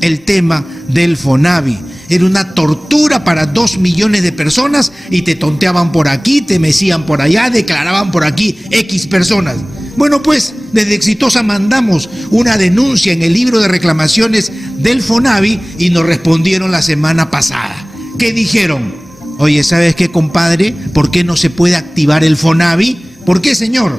el tema del Fonavi. Era una tortura para dos millones de personas y te tonteaban por aquí, te mecían por allá, declaraban por aquí X personas. Bueno, pues desde Exitosa mandamos una denuncia en el libro de reclamaciones del Fonavi y nos respondieron la semana pasada. ¿Qué dijeron? Oye, ¿sabes qué, compadre? ¿Por qué no se puede activar el Fonavi? ¿Por qué, señor?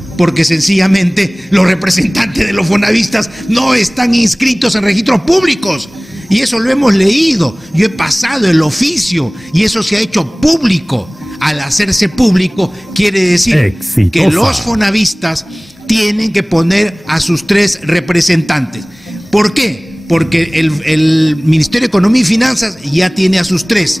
Porque sencillamente los representantes de los fonavistas no están inscritos en registros públicos. Y eso lo hemos leído. Yo he pasado el oficio y eso se ha hecho público. Al hacerse público quiere decir Exitosa. que los fonavistas tienen que poner a sus tres representantes. ¿Por qué? Porque el, el Ministerio de Economía y Finanzas ya tiene a sus tres.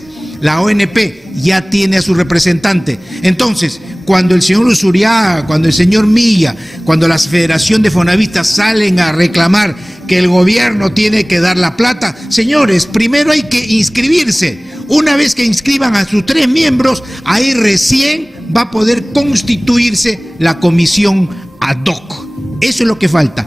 La ONP ya tiene a su representante. Entonces, cuando el señor Usuriaga, cuando el señor Milla, cuando la Federación de Fonavistas salen a reclamar que el gobierno tiene que dar la plata, señores, primero hay que inscribirse. Una vez que inscriban a sus tres miembros, ahí recién va a poder constituirse la comisión ad hoc. Eso es lo que falta.